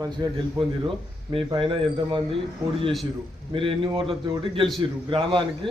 మంచిగా గెలుపొందిరు మీ పైన ఎంతమంది పోటీ చేసిర్రు? మీరు ఎన్ని ఓట్లతోటి గెలిచిర్రు గ్రామానికి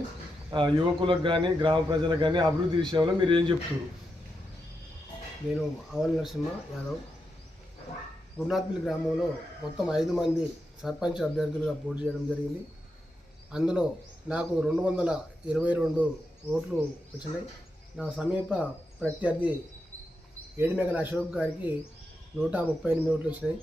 ఆ, యువకులకు కానీ గ్రామ ప్రజలకు కానీ అభివృద్ధి విషయంలో మీరు ఏం చెప్తారు నేను అవల్ నరసింహ యాదవ్. గురునాథ్పల్లి గ్రామంలో మొత్తం ఐదు మంది సర్పంచ్ అభ్యర్థులుగా పోటీ చేయడం జరిగింది. అందులో నాకు రెండు వందల ఇరవై రెండు ఓట్లు వచ్చినాయి. నా సమీప ప్రత్యర్థి ఏడుమెగల అశోక్ గారికి నూట ముప్పై ఎనిమిది ఓట్లు వచ్చినాయి.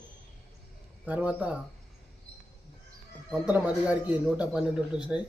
తర్వాత పంతల మధు గారికి నూట పన్నెండు ఓట్లు వచ్చినాయి.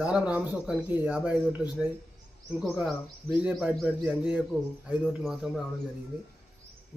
దానం రామసుఖానికి యాభై ఐదు ఓట్లు వచ్చినాయి. ఇంకొక బీజేపీ అభ్యర్థి అంజయ్యకు ఐదు ఓట్లు మాత్రం రావడం జరిగింది.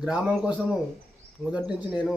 గ్రామం కోసము మొదటి నుంచి నేను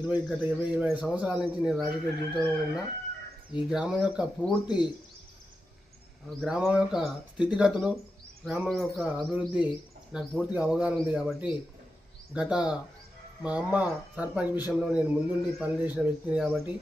ఇరవై గత ఇరవై ఇరవై సంవత్సరాల నుంచి నేను రాజకీయ జీవితంలో ఉన్నా. ఈ గ్రామం యొక్క పూర్తి గ్రామం యొక్క స్థితిగతులు గ్రామం యొక్క అభివృద్ధి నాకు పూర్తిగా అవగాహన ఉంది కాబట్టి గత మా అమ్మ సర్పంచ్ విషయంలో నేను ముందుండి పనిచేసిన వ్యక్తిని కాబట్టి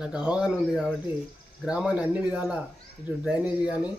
నాకు అవగాహన ఉంది కాబట్టి గ్రామాన్ని అన్ని విధాల ఇటు డ్రైనేజీ కానీ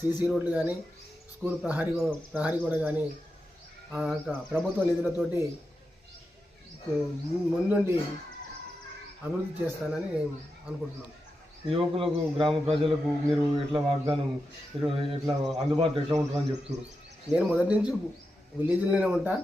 సీసీ రోడ్లు కానీ స్కూల్ ప్రహరీ ప్రహరీ కూడా కానీ ఆ యొక్క ప్రభుత్వ నిధులతోటి ముందుండి అభివృద్ధి చేస్తానని నేను అనుకుంటున్నాను. యువకులకు గ్రామ ప్రజలకు మీరు ఎట్లా వాగ్దానం మీరు ఎట్లా అందుబాటులో ఎట్లా ఉంటారని చెప్తారు నేను మొదటి నుంచి విలేజ్లోనే ఉంటా.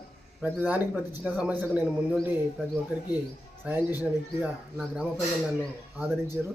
ప్రతి దానికి ప్రతి చిన్న సమస్యకు నేను ముందుండి ప్రతి ఒక్కరికి సాయం చేసిన వ్యక్తిగా నా గ్రామ ప్రజలు నన్ను ఆదరించారు.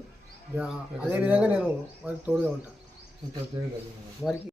అదేవిధంగా నేను వారికి తోడుగా ఉంటాను. వారికి